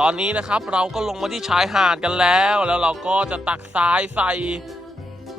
ตอนนี้นะครับเราก็ลงมาที่ชายหาดกันแล้ว แล้วเราก็จะตักทรายใส่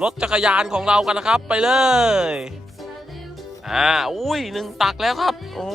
รถจักรยานของเรากันนะครับ ไปเลยอ่าอุ้ยหนึ่งตักแล้วครับ โอ้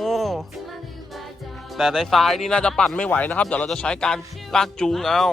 แต่ในทรายนี่น่าจะปั่นไม่ไหวนะครับ เดี๋ยวเราจะใช้การลากจูงเอา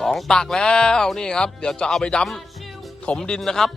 สองตักแล้วนี่ครับ เดี๋ยวจะเอาไปดั้มถมดินนะครับ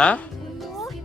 ฮะ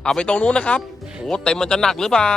เอาไปตรงนู้นนะครับโอ้เต็มมันจะหนักหรือเปล่า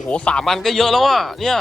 อ้โหสามอันก็เยอะแล้วอะเนี่ย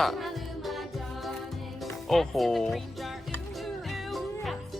โอ้โห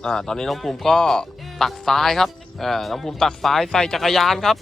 อ่า ตอนนี้น้องภูมิก็ตักทรายครับ อ่า น้องภูมิตักทรายใส่จักรยานครับ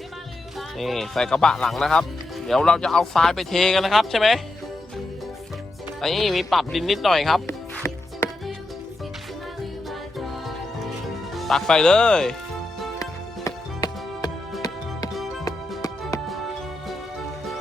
นี่ใส่กระบะหลังนะครับ เดี๋ยวเราจะเอาทรายไปเทกันนะครับใช่ไหมนี่มีปรับดินนิดหน่อยครับ ตักใส่เลย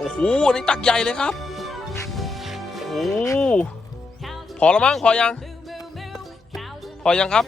อ้โหอันนี่ตักใหญ่เลยครับ โอ้โหพอแล้วมั้งพอยัง พอยังครับ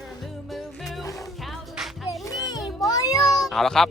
เอาละครับ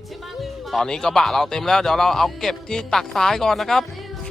ตอนนี้กระบะเราเต็มแล้วเดี๋ยวเราเอาเก็บที่ตักทรายก่อนนะครับ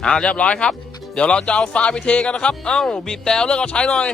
อ่าเรียบร้อยครับ เดี๋ยวเราจะเอาทรายไปเทกันนะครับ เอ้าบีบแต้วเลือกเอาใช้หน่อย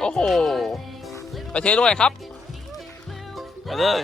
โอ้โห ไปเทตรงไหนครับ ไปเลย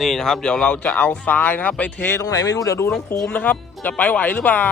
นี่นะครับ เดี๋ยวเราจะเอาทรายนะครับ ไปเทตรงไหนไม่รู้เดี๋ยวดูน้องภูมินะครับ จะไปไหวหรือเปล่า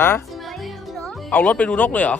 ฮะเอารถไปดูนกเลยเหรอ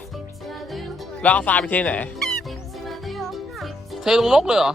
แล้วเอาทรายไปเทไหนเทตรงนกเลยเหรอ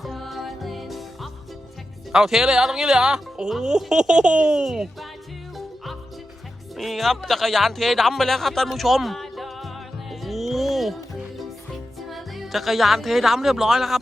เอาเทเลยเหรอตรงนี้เลยเหรอโอ้โหนี่ครับจักรยานเทดำไปแล้วครับท่านผู้ชมโอ้โหจักรยานเทดำเรียบร้อยแล้วครับ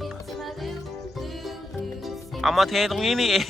เอามาเทตรงนี้นี่เอง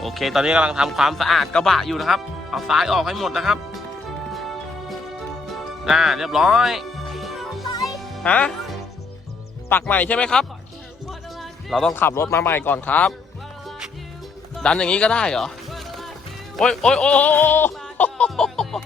โอเค ตอนนี้กำลังทำความสะอาดกระบะอยู่นะครับ เอาซ้ายออกให้หมดนะครับน่าเรียบร้อยฮะตักใหม่ใช่ไหมครับ เราต้องขับรถมาใหม่ก่อนครับ ดันอย่างนี้ก็ได้เหรอ โอ้ยโอ้ยโอ้ยโอ้ย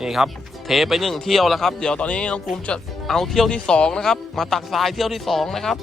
นี่ครับ เทไปหนึ่งเที่ยวแล้วครับ เดี๋ยวตอนนี้น้องภูมิจะ เอาเที่ยวที่สองนะครับ มาตักทรายเที่ยวที่สองนะครับ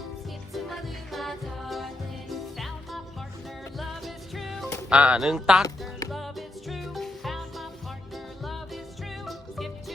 อ่าหนึ่งตัก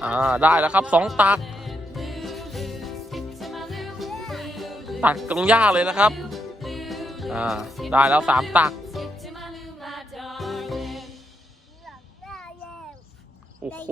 อ่าได้แล้วครับสองตัก ตักตรงหญ้าเลยนะครับ อ่าได้แล้วสามตักโอ้โห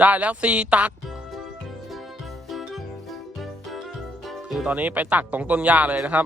ได้แล้วสี่ตัก คือตอนนี้ไปตักตรงต้นหญ้าเลยนะครับ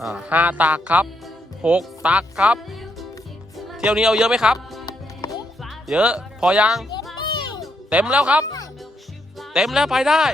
อ่าห้าตักครับหกตักครับ เที่ยวนี้เอาเยอะไหมครับ เยอะพอยัง เต็มแล้วครับ เต็มแล้วไปได้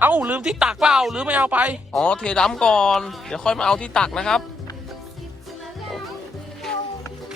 เอ้าลืมที่ตักเปล่าหรือไม่เอาไป อ๋อเทดำก่อน เดี๋ยวค่อยมาเอาที่ตักนะครับ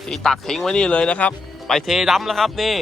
ที่ตักทิ้งไว้นี่เลยนะครับ ไปเทดำแล้วครับนี่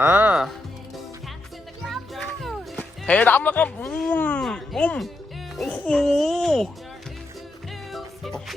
อ่า เทดำแล้วครับอืมบุ้มโอ้โหโอ้โห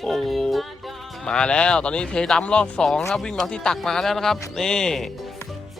มาแล้วตอนนี้เทดำรอบสองครับวิ่งมาที่ตักมาแล้วนะครับ นี่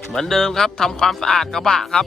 เหมือนเดิมครับทำความสะอาดกระบะครับ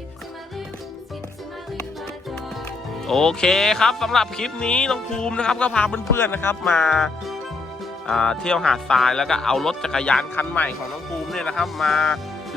โอเคครับสำหรับคลิปนี้น้องภูมินะครับ ก็พาเพื่อนๆนะครับ มาอ่าเที่ยวหาดทรายแล้วก็เอารถจักรยานคันใหม่ของน้องภูมิเนี่ยนะครับ มา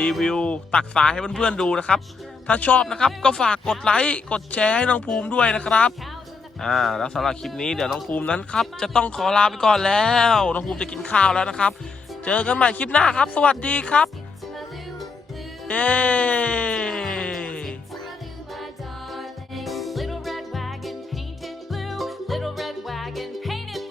รีวิวตักสายให้เพื่อนๆดูนะครับ ถ้าชอบนะครับก็ฝากกดไลค์กดแชร์ให้น้องภูมิด้วยนะครับอ่าแล้วสำหรับคลิปนี้เดี๋ยวน้องภูมินั้นครับจะต้องขอลาไปก่อนแล้ว น้องภูมิจะกินข้าวแล้วนะครับ เจอกันใหม่คลิปหน้าครับ สวัสดีครับเย้